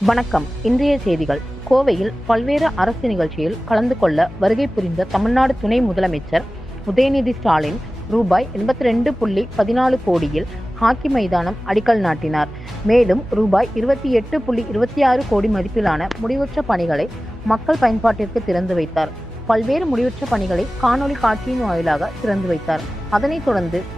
வணக்கம். இன்றைய செய்திகள். கோவையில் பல்வேறு அரசு நிகழ்ச்சியில் கலந்து கொள்ள வருகை புரிந்த தமிழ்நாடு துணை முதலமைச்சர் உதயநிதி ஸ்டாலின் ரூபாய் எண்பத்தி ரெண்டு புள்ளி பதினாலு கோடியில் ஹாக்கி மைதானம் அடிக்கல் நாட்டினார். மேலும் ரூபாய் இருபத்தி எட்டு புள்ளி இருபத்தி ஆறு கோடி மதிப்பிலான முடிவுற்ற பணிகளை மக்கள் பயன்பாட்டிற்கு திறந்து வைத்தார். பல்வேறு முடிவுற்ற பணிகளை காணொலி காட்சியின் வாயிலாக திறந்து வைத்தார். அதனைத் தொடர்ந்து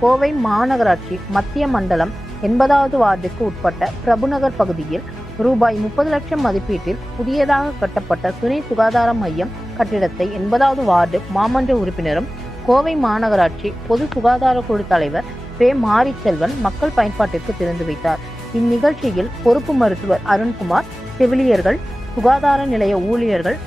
கோவை மாநகராட்சி மத்திய மண்டலம் எண்பதாவது வார்டுக்கு உட்பட்ட பிரபுநகர் பகுதியில் ரூபாய் முப்பது லட்சம் மதிப்பீட்டில் புதியதாக கட்டப்பட்ட துணை சுகாதார மையம் கட்டிடத்தை எண்பதாவது வார்டு மாமன்ற உறுப்பினரும் கோவை மாநகராட்சி பொது சுகாதார குழு தலைவர் பே மாரிச்செல்வன் மக்கள் பயன்பாட்டிற்கு திறந்து வைத்தார். இந்நிகழ்ச்சியில் பொறுப்பு மருத்துவர் அருண்குமார் செவிலியர்கள் சுகாதார நிலைய ஊழியர்கள்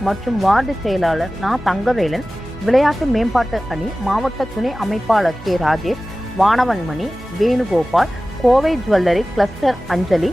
மற்றும் வார்டு செயலாளர் நா. தங்கவேலன் விளையாட்டு மேம்பாட்டு அணி மாவட்ட துணை அமைப்பாளர் K. Rajesh Vanavanmani Venugopal Kovai jewellery cluster Anjali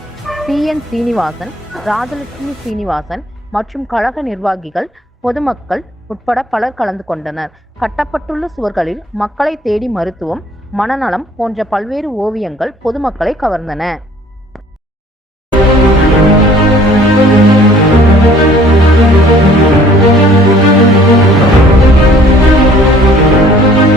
C N Srinivasan Rajalakshmi Srinivasan மற்றும் கழக நிர்வாகிகள் பொதுமக்கள் உட்பட பலர் கலந்து கொண்டனர். கட்டப்பட்டுள்ள சுவர்களில் மக்களை தேடி மருத்துவம் மனநலம் போன்ற பல்வேறு ஓவியங்கள் பொதுமக்களை கவர்ந்தன.